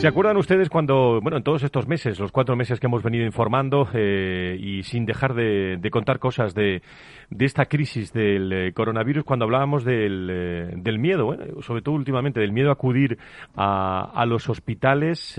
¿Se acuerdan ustedes cuando, bueno, en todos estos meses, los cuatro meses que hemos venido informando eh, y sin dejar de, contar cosas de, de, esta crisis del eh, coronavirus, cuando hablábamos del, eh, del miedo, sobre todo últimamente, del miedo a acudir a, a los hospitales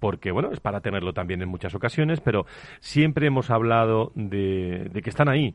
porque, bueno, es para tenerlo también en muchas ocasiones, pero siempre hemos hablado de, que están ahí.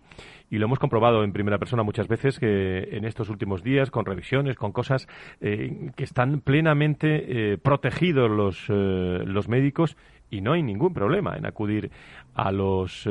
Y lo hemos comprobado en primera persona muchas veces que en estos últimos días, con revisiones, con cosas eh, que están plenamente eh, protegidos los, eh, los médicos y no hay ningún problema en acudir a los,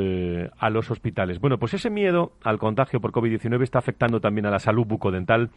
a los hospitales. Bueno, pues ese miedo al contagio por COVID-19 está afectando también a la salud bucodental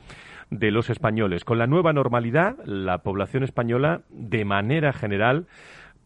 de los españoles. Con la nueva normalidad, la población española, de manera general,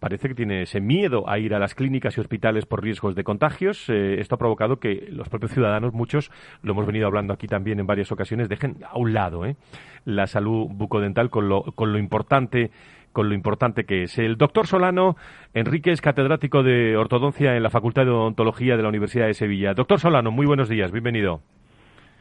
parece que tiene ese miedo a ir a las clínicas y hospitales por riesgos de contagios. Eh, esto ha provocado que los propios ciudadanos, muchos, lo hemos venido hablando aquí también en varias ocasiones, dejen a un lado eh, la salud bucodental con lo, con lo importante con lo importante que es. El doctor Solano Enrique es catedrático de ortodoncia en la Facultad de Odontología de la Universidad de Sevilla. Doctor Solano, muy buenos días, bienvenido.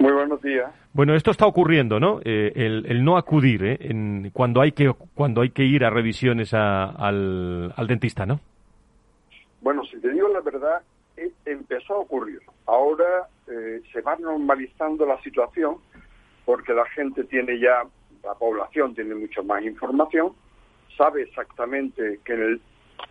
Muy buenos días. Bueno, esto está ocurriendo, ¿no? Eh, el, no acudir ¿eh? en, cuando hay que cuando hay que ir a revisiones al, dentista, ¿no? Bueno, si te digo la verdad, eh, empezó a ocurrir. Ahora se va normalizando la situación porque la gente tiene ya, la población tiene mucho más información, sabe exactamente que en el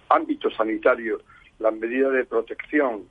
ámbito sanitario las medidas de protección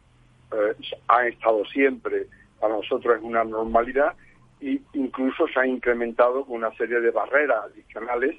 han estado siempre para nosotros es una normalidad e incluso se ha incrementado una serie de barreras adicionales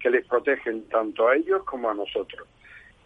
que les protegen tanto a ellos como a nosotros.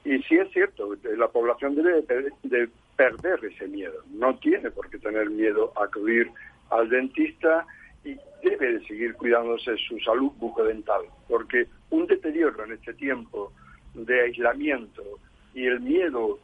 Y sí es cierto, la población debe de perder ese miedo. No tiene por qué tener miedo a acudir al dentista y debe de seguir cuidándose su salud bucodental, porque un deterioro en este tiempo de aislamiento y el miedo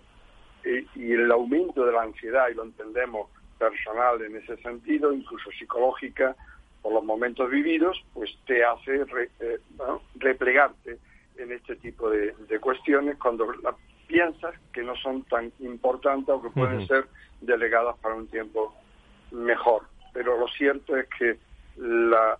eh, y el aumento de la ansiedad, y lo entendemos, personal en ese sentido, incluso psicológica, por los momentos vividos, pues te hace eh, replegarte en este tipo de, cuestiones cuando piensas que no son tan importantes o que pueden ser delegadas para un tiempo mejor. Pero lo cierto es que la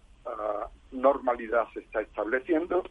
normalidad se está estableciendo,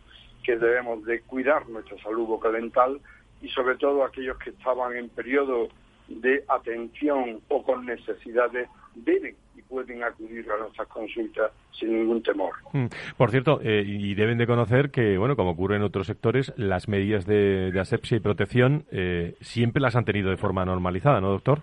que debemos de cuidar nuestra salud bucodental y sobre todo aquellos que estaban en periodo de atención o con necesidades deben y pueden acudir a nuestras consultas sin ningún temor. Mm. Por cierto, eh, y deben de conocer que, bueno, como ocurre en otros sectores, las medidas de, asepsia y protección eh, siempre las han tenido de forma normalizada, ¿no, doctor?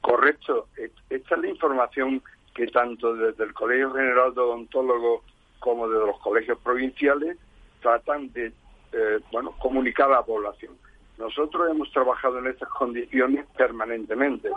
Correcto. Esta es la información que tanto desde el Colegio General de Odontólogos como desde los colegios provinciales tratan de eh, bueno, comunicar a la población. Nosotros hemos trabajado en estas condiciones permanentemente.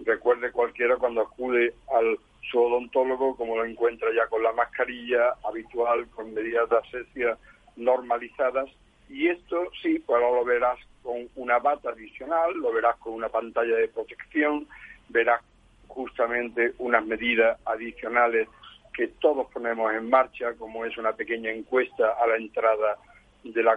Recuerde cualquiera cuando acude al su odontólogo, como lo encuentra ya con la mascarilla habitual, con medidas de asepsia normalizadas. Y esto sí, pues lo verás con una bata adicional, lo verás con una pantalla de protección, verás justamente unas medidas adicionales que todos ponemos en marcha, como es una pequeña encuesta a la entrada de la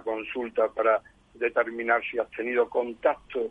consulta para determinar si has tenido contacto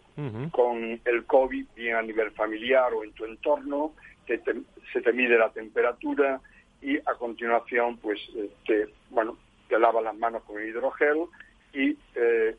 con el COVID, bien a nivel familiar o en tu entorno, se te mide la temperatura y a continuación, pues, te, bueno, te lavas las manos con hidrogel y eh,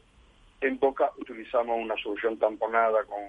en boca utilizamos una solución tamponada con,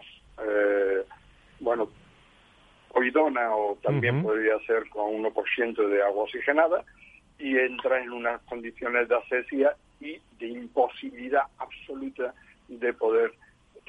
eh, bueno, oidona o también podría ser con 1% de agua oxigenada y entra en unas condiciones de asesía y de imposibilidad absoluta de poder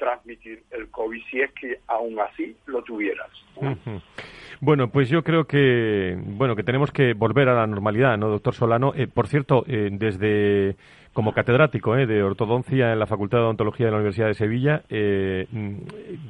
transmitir el COVID si es que aún así lo tuvieras. Bueno, pues yo creo que bueno que tenemos que volver a la normalidad, ¿no, doctor Solano? Eh, por cierto, eh, desde como catedrático eh, de ortodoncia en la Facultad de Odontología de la Universidad de Sevilla,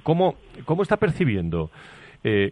¿cómo, ¿cómo está percibiendo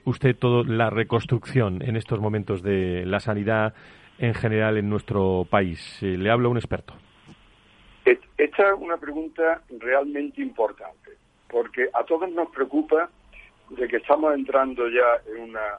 usted toda la reconstrucción en estos momentos de la sanidad en general en nuestro país? le habla un experto. Esta es una pregunta realmente importante, porque a todos nos preocupa de que estamos entrando ya en una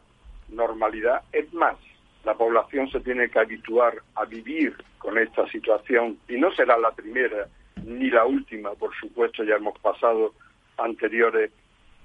normalidad. Es más, la población se tiene que habituar a vivir con esta situación y no será la primera ni la última, por supuesto, ya hemos pasado anteriores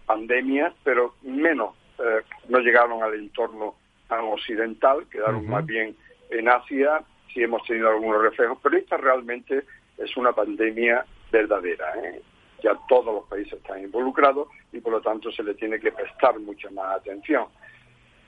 pandemias, pero menos eh, no llegaron al entorno occidental, quedaron más bien en Asia, sí hemos tenido algunos reflejos, pero esta realmente es una pandemia verdadera. ¿eh? Ya todos los países están involucrados y por lo tanto se le tiene que prestar mucha más atención.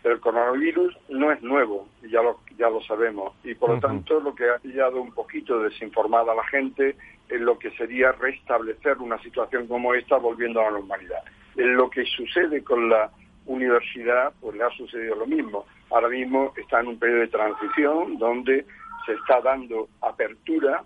El coronavirus no es nuevo, ya lo, ya lo sabemos, y por lo tanto lo que ha pillado un poquito desinformada a la gente es lo que sería restablecer una situación como esta volviendo a la normalidad. En lo que sucede con la universidad, pues le ha sucedido lo mismo. Ahora mismo está en un periodo de transición donde se está dando apertura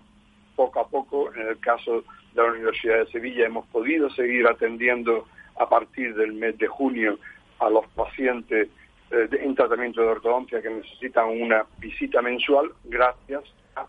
poco a poco. En el caso de la Universidad de Sevilla hemos podido seguir atendiendo a partir del mes de junio a los pacientes eh, en tratamiento de ortodoncia que necesitan una visita mensual gracias a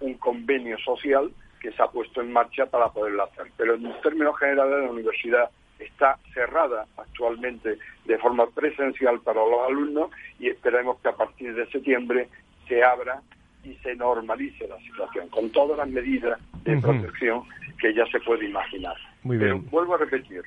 un convenio social que se ha puesto en marcha para poderlo hacer. Pero en términos generales la universidad está cerrada actualmente de forma presencial para los alumnos y esperemos que a partir de septiembre se abra y se normalice la situación, con todas las medidas de protección que ya se puede imaginar. Muy bien. Pero vuelvo a repetir,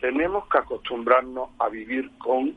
tenemos que acostumbrarnos a vivir con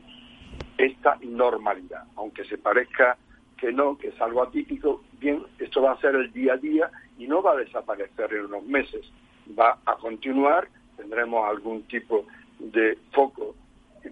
esta normalidad, aunque se parezca que no, que es algo atípico, bien, esto va a ser el día a día y no va a desaparecer en unos meses, va a continuar, tendremos algún tipo de foco,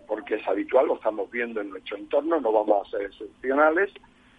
porque es habitual, lo estamos viendo en nuestro entorno, no vamos a ser excepcionales,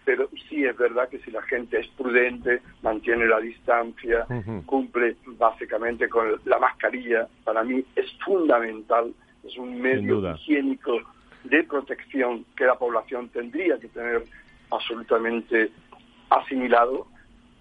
pero sí es verdad que si la gente es prudente, mantiene la distancia, cumple básicamente con la mascarilla, para mí es fundamental, es un medio higiénico de protección que la población tendría que tener absolutamente asimilado.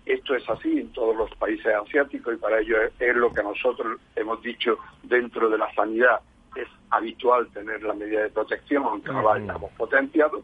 Esto es así en todos los países asiáticos y para ello es, lo que nosotros hemos dicho dentro de la sanidad. Es habitual tener la medida de protección, aunque no la hayamos potenciado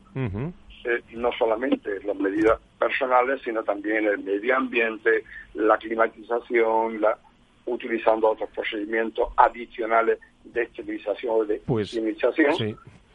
no solamente las medidas personales, sino también el medio ambiente, la climatización, la, utilizando otros procedimientos adicionales de esterilización o de pues,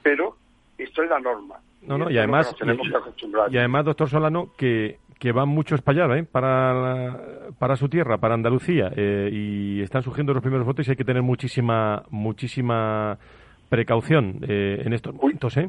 pero esto es la norma. No, no, y además, y, además, doctor Solano, que, que van muchos para allá, ¿eh? para, para su tierra, para Andalucía, eh, y están surgiendo los primeros votos y hay que tener muchísima, muchísima precaución eh, en estos momentos, ¿eh?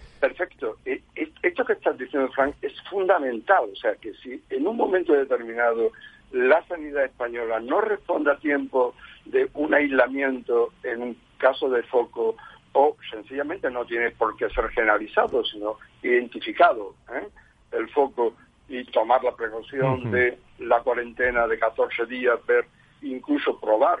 Perfecto. E, e, esto que estás diciendo, Frank, es fundamental. O sea, que si en un momento determinado la sanidad española no responde a tiempo de un aislamiento en un caso de foco o sencillamente no tiene por qué ser generalizado, sino identificado ¿eh? el foco y tomar la precaución de la cuarentena de 14 días, ver, incluso probar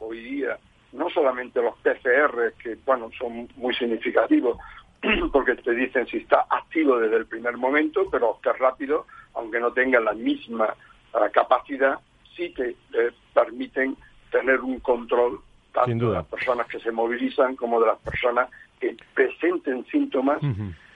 hoy día no solamente los PCR, que bueno, son muy significativos, porque te dicen si está activo desde el primer momento, pero que rápido, aunque no tenga la misma uh, capacidad, sí te eh, permiten tener un control tanto de las personas que se movilizan como de las personas que presenten síntomas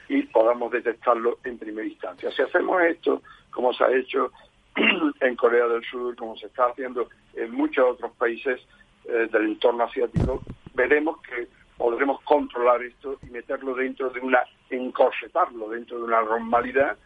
y podamos detectarlo en primera instancia. Si hacemos esto, como se ha hecho en Corea del Sur, como se está haciendo en muchos otros países eh, del entorno asiático, veremos que podremos controlar esto y meterlo dentro de una, encorsetarlo dentro de una normalidad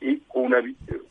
y una,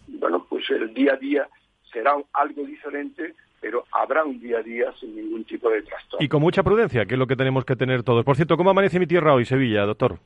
bueno, pues el día a día será algo diferente, pero habrá un día a día sin ningún tipo de trastorno. Y con mucha prudencia, que es lo que tenemos que tener todos. Por cierto, ¿cómo amanece mi tierra hoy, Sevilla, doctor?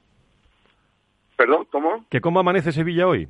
¿Perdón? ¿Cómo? ¿Que cómo amanece Sevilla hoy?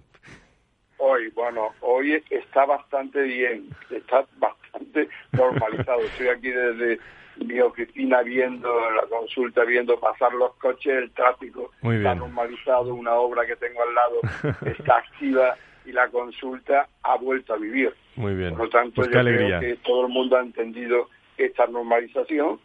Hoy, bueno, hoy está bastante bien, está bastante normalizado. Estoy aquí desde mi oficina viendo la consulta, viendo pasar los coches, el tráfico está normalizado, una obra que tengo al lado está activa y la consulta ha vuelto a vivir. Muy bien. Por lo tanto, pues yo creo que todo el mundo ha entendido esta normalización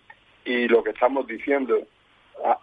y lo que estamos diciendo,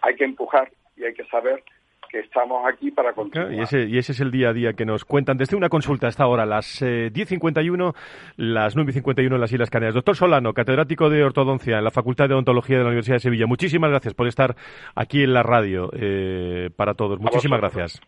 hay que empujar y hay que saber que estamos aquí para continuar. y, ese, y ese es el día a día que nos cuentan desde una consulta hasta ahora, las eh, 10.51, las 9.51 en las Islas Canarias. Doctor Solano, catedrático de ortodoncia en la Facultad de Odontología de la Universidad de Sevilla. Muchísimas gracias por estar aquí en la radio eh, para todos. Muchísimas gracias.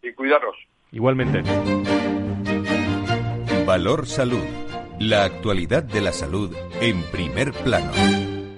Y cuidaros. Igualmente. Valor Salud. La actualidad de la salud en primer plano.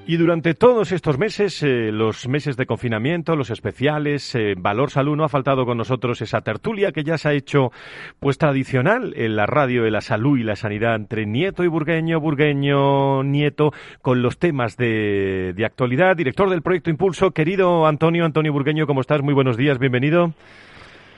Y durante todos estos meses, eh, los meses de confinamiento, los especiales, eh, Valor Salud, no ha faltado con nosotros esa tertulia que ya se ha hecho pues tradicional en la radio de la salud y la sanidad entre Nieto y Burgueño, Burgueño, Nieto, con los temas de, de actualidad. Director del proyecto Impulso, querido Antonio, Antonio Burgueño, ¿cómo estás? Muy buenos días, bienvenido.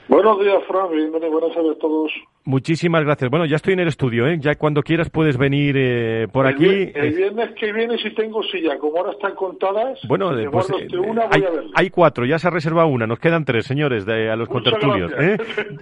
Buenos días, Fran. Bienvenido, buenas tardes a todos. Muchísimas gracias. Bueno, ya estoy en el estudio, ¿eh? Ya cuando quieras puedes venir eh, por el, aquí. El viernes que viene, si tengo silla, como ahora están contadas, bueno, si pues, eh, una, hay, a cuatro, ya se ha reservado una, nos quedan tres, señores, de, a los Muchas contertulios. ¿eh?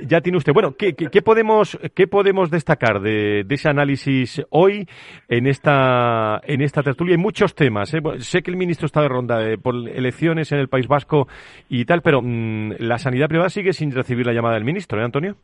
Ya tiene usted. Bueno, ¿qué, qué, qué podemos, qué podemos destacar de, de, ese análisis hoy en esta, en esta tertulia? Hay muchos temas. ¿eh? Sé que el ministro está de ronda eh, por elecciones en el País Vasco y tal, pero mmm, la sanidad privada sigue sin recibir la llamada del ministro, ¿eh, Antonio?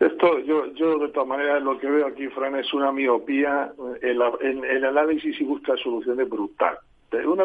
Esto, yo, yo de todas maneras lo que veo aquí, Fran, es una miopía en, la, en el análisis y busca soluciones brutal. Una,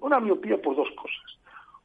una miopía por dos cosas.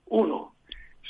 Uno,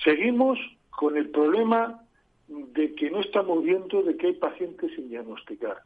seguimos con el problema de que no estamos viendo de que hay pacientes sin diagnosticar.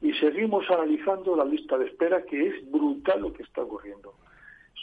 Y seguimos analizando la lista de espera, que es brutal lo que está ocurriendo.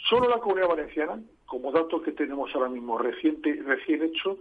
Solo la Comunidad Valenciana, como dato que tenemos ahora mismo reciente, recién hecho,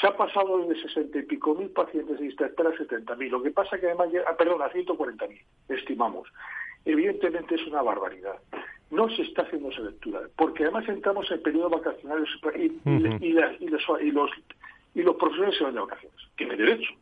se ha pasado desde sesenta y pico mil pacientes en lista de espera a setenta mil. Lo que pasa que además, ah, perdón, a ciento cuarenta mil, estimamos. Evidentemente es una barbaridad. No se está haciendo esa lectura, porque además entramos en periodo vacacional y, y, uh -huh. y, la, y, los, y, los, y los profesionales se van de vacaciones. Tiene derecho,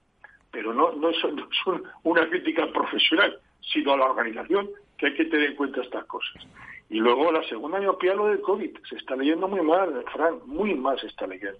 pero no, no, es, no es una crítica profesional, sino a la organización que hay que tener en cuenta estas cosas. Y luego la segunda miopía, lo del COVID. Se está leyendo muy mal, Fran, muy mal se está leyendo.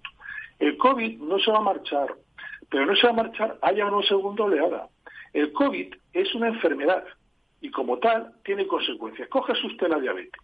El COVID no se va a marchar, pero no se va a marchar haya una segunda oleada. El COVID es una enfermedad y como tal tiene consecuencias. Coges usted la diabetes.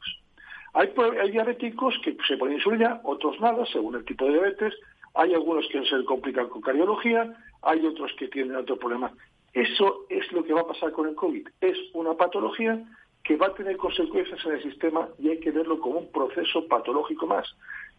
Hay, hay diabéticos que se ponen insulina, otros nada, según el tipo de diabetes. Hay algunos que se complican con cardiología, hay otros que tienen otros problemas. Eso es lo que va a pasar con el COVID. Es una patología que va a tener consecuencias en el sistema y hay que verlo como un proceso patológico más.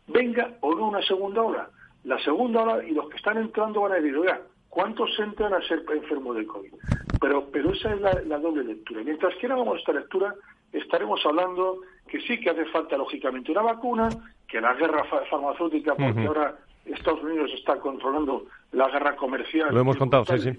Venga o no una segunda ola. La segunda ola y los que están entrando van a decir, oiga, ¿cuántos entran a ser enfermos del COVID? Pero, pero esa es la, la doble lectura. Mientras que hagamos esta lectura, estaremos hablando que sí que hace falta, lógicamente, una vacuna, que la guerra farmacéutica, porque uh -huh. ahora Estados Unidos está controlando la guerra comercial. Lo hemos contado, sí, sí.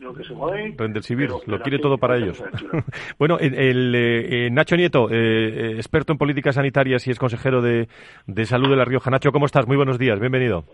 Rendelcivir, lo quiere todo para ellos. bueno, el, el eh, Nacho Nieto, eh, experto en políticas sanitarias y es consejero de, de, Salud de La Rioja. Nacho, ¿cómo estás? Muy buenos días, bienvenido.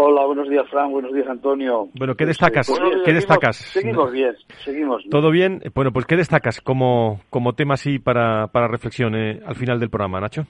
Hola, buenos días, Fran. Buenos días, Antonio. Bueno, ¿qué destacas? Pues, ¿Qué destacas? Seguimos bien, seguimos bien. ¿Todo bien? Bueno, pues ¿qué destacas como, como tema así para, para reflexión eh, al final del programa, Nacho?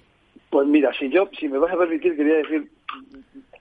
Pues mira, si yo, si me vas a permitir, quería decir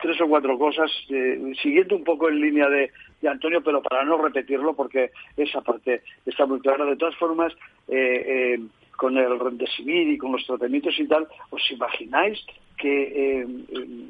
tres o cuatro cosas, eh, siguiendo un poco en línea de, de, Antonio, pero para no repetirlo, porque esa parte está muy clara. De todas formas, eh, eh, con el Remdesivir y con los tratamientos y tal, ¿os imagináis que eh,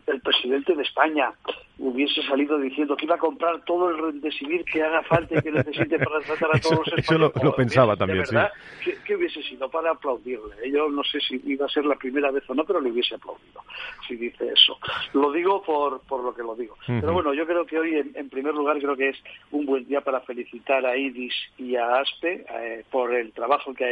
el presidente de España hubiese salido diciendo que iba a comprar todo el rendesivir que haga falta y que necesite para tratar a todos los españoles. Eso lo, lo pensaba también, sí. ¿qué, ¿qué, hubiese sido para aplaudirle? Yo no sé si iba a ser la primera vez o no, pero le hubiese aplaudido si dice eso. Lo digo por, por lo que lo digo. Uh -huh. Pero bueno, yo creo que hoy, en, en, primer lugar, creo que es un buen día para felicitar a IDIS y a ASPE eh, por el trabajo que ha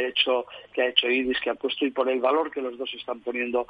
hecho que ha hecho IDIS, que ha puesto y por el valor que los dos están poniendo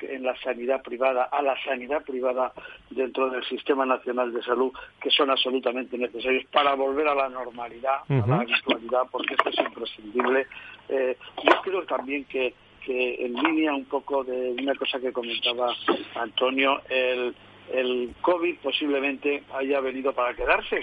en la sanidad privada, a la sanidad privada dentro del Sistema Nacional de Salud, que son absolutamente necesarios para volver a la normalidad, uh -huh. a la habitualidad, porque esto es imprescindible. Eh, yo creo también que, que en línea un poco de una cosa que comentaba Antonio, el, el COVID posiblemente haya venido para quedarse.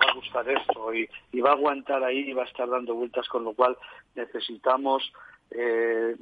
Va a gustar esto y, y va a aguantar ahí y va a estar dando vueltas, con lo cual necesitamos eh,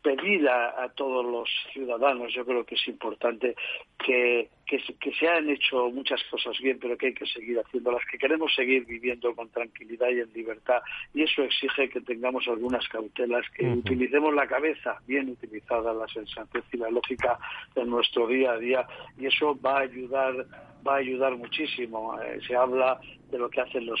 pedir a, a, todos los ciudadanos, yo creo que es importante que, que, que, se han hecho muchas cosas bien, pero que hay que seguir haciéndolas, que queremos seguir viviendo con tranquilidad y en libertad, y eso exige que tengamos algunas cautelas, que uh -huh. utilicemos la cabeza bien utilizada, la sensatez y la lógica en nuestro día a día, y eso va a ayudar va a ayudar muchísimo. Eh, se habla de lo que hacen los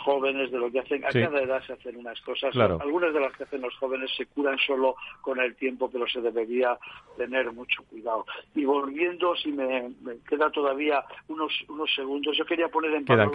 jóvenes, de lo que hacen. A sí. cada edad se hacen unas cosas. Claro. Algunas de las que hacen los jóvenes se curan solo con el tiempo, pero se debería tener mucho cuidado. Y volviendo, si me, me queda todavía unos, unos segundos, yo quería poner en valor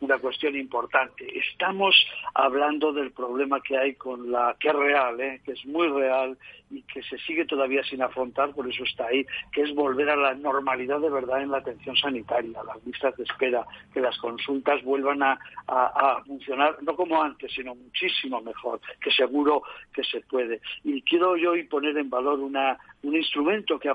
una cuestión importante. Estamos hablando del problema que hay con la que es real, ¿eh? que es muy real y que se sigue todavía sin afrontar, por eso está ahí, que es volver a la normalidad de verdad en la atención sanitaria, las listas de espera, que las consultas vuelvan a, a, a, funcionar, no como antes, sino muchísimo mejor, que seguro que se puede. Y quiero yo hoy poner en valor una, un instrumento que ha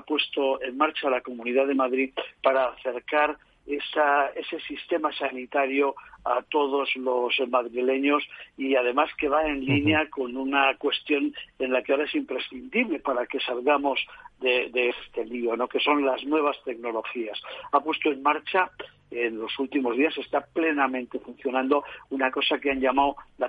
puesto en marcha la Comunidad de Madrid para acercar esa, ese sistema sanitario a todos los madrileños y además que va en línea uh -huh. con una cuestión en la que ahora es imprescindible para que salgamos de, de, este lío, ¿no? que son las nuevas tecnologías. Ha puesto en marcha en los últimos días está plenamente funcionando una cosa que han llamado la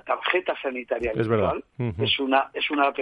tarjeta sanitaria es virtual. Uh -huh. Es una es una app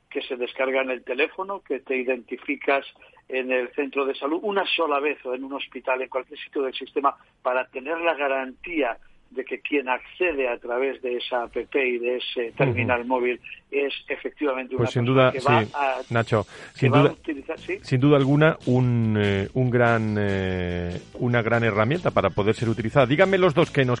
que se descarga en el teléfono, que te identificas en el centro de salud una sola vez o en un hospital, en cualquier sitio del sistema, para tener la garantía de que quien accede a través de esa app y de ese terminal uh -huh. móvil es efectivamente una pues sin duda, que sí, va a, Nacho, sin duda, utilizar, ¿sí? sin duda alguna un, eh, un gran, eh, una gran herramienta para poder ser utilizada. Díganme los dos que nos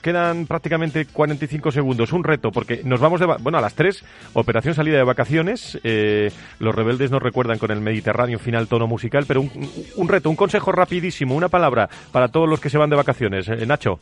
quedan prácticamente 45 segundos, un reto, porque nos vamos de, bueno, a las 3, operación salida de vacaciones, eh, los rebeldes nos recuerdan con el Mediterráneo final tono musical, pero un, un reto, un consejo rapidísimo, una palabra para todos los que se van de vacaciones. Eh, Nacho.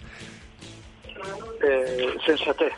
Eh, sensatez.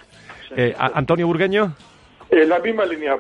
Eh, Antonio Burgueño. En la misma línea,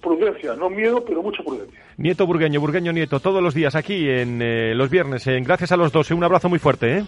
prudencia, no miedo, pero mucha prudencia. Nieto Burgueño, Burgueño Nieto, todos los días aquí en eh, los viernes. En Gracias a los dos, un abrazo muy fuerte. ¿eh?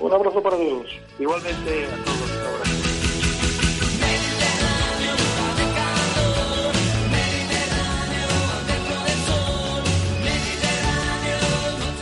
Un abrazo para todos. Igualmente a todos.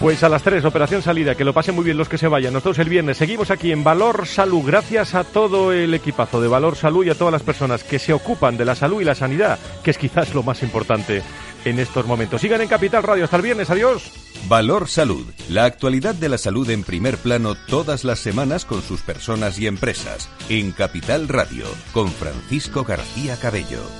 Pues a las 3, operación salida, que lo pasen muy bien los que se vayan. Nosotros el viernes seguimos aquí en Valor Salud. Gracias a todo el equipazo de Valor Salud y a todas las personas que se ocupan de la salud y la sanidad, que es quizás lo más importante en estos momentos. Sigan en Capital Radio. Hasta el viernes. Adiós. Valor Salud. La actualidad de la salud en primer plano todas las semanas con sus personas y empresas. En Capital Radio, con Francisco García Cabello.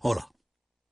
Hola.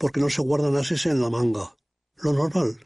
porque no se guardan ases en la manga. Lo normal.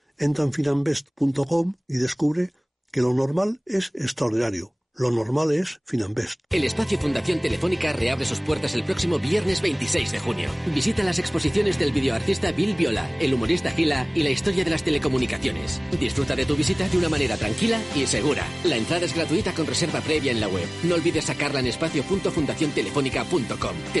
Entra en finambest.com y descubre que lo normal es extraordinario. Lo normal es Finambest. El espacio Fundación Telefónica reabre sus puertas el próximo viernes 26 de junio. Visita las exposiciones del videoartista Bill Viola, el humorista Gila y la historia de las telecomunicaciones. Disfruta de tu visita de una manera tranquila y segura. La entrada es gratuita con reserva previa en la web. No olvides sacarla en espacio.fundaciontelefónica.com. Te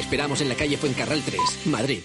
esperamos en la calle Fuencarral 3, Madrid.